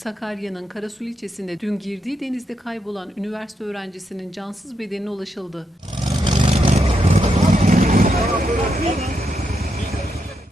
Sakarya'nın Karasu ilçesinde dün girdiği denizde kaybolan üniversite öğrencisinin cansız bedenine ulaşıldı.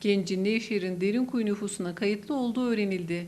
Gencin Nevşehir'in Derinkuyu nüfusuna kayıtlı olduğu öğrenildi.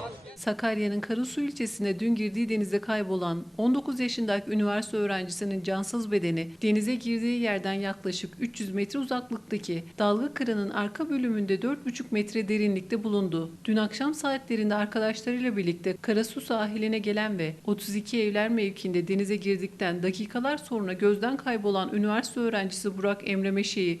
Sakarya'nın Karasu ilçesinde dün girdiği denize kaybolan 19 yaşındaki üniversite öğrencisinin cansız bedeni denize girdiği yerden yaklaşık 300 metre uzaklıktaki dalga kıranın arka bölümünde 4,5 metre derinlikte bulundu. Dün akşam saatlerinde arkadaşlarıyla birlikte Karasu sahiline gelen ve 32 evler mevkinde denize girdikten dakikalar sonra gözden kaybolan üniversite öğrencisi Burak Emre Meşe'yi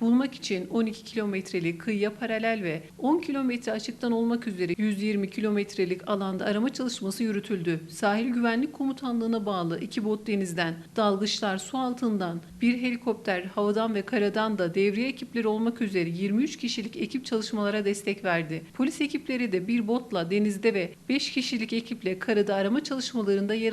bulmak için 12 kilometrelik kıyıya paralel ve 10 kilometre açıktan olmak üzere 120 kilometrelik alanda arama çalışması yürütüldü. Sahil Güvenlik Komutanlığı'na bağlı iki bot denizden, dalgıçlar su altından, bir helikopter havadan ve karadan da devriye ekipleri olmak üzere 23 kişilik ekip çalışmalara destek verdi. Polis ekipleri de bir botla denizde ve 5 kişilik ekiple karada arama çalışmalarında yer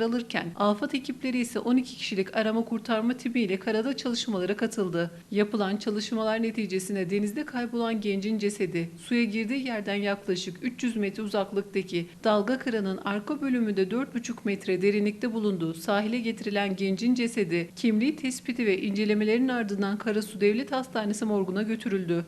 alırken AFAD ekipleri ise 12 kişilik arama kurtarma timiyle karada çalışmalara katıldı. Yapılan çalışmalar neticesinde denizde kaybolan gencin cesedi suya girdiği yerden yaklaşık 300 metre uzaklıktaki dalga kıranın arka bölümünde 4,5 metre derinlikte bulunduğu sahile getirilen gencin cesedi kimliği tespiti ve incelemelerin ardından Karasu Devlet Hastanesi morguna götürüldü.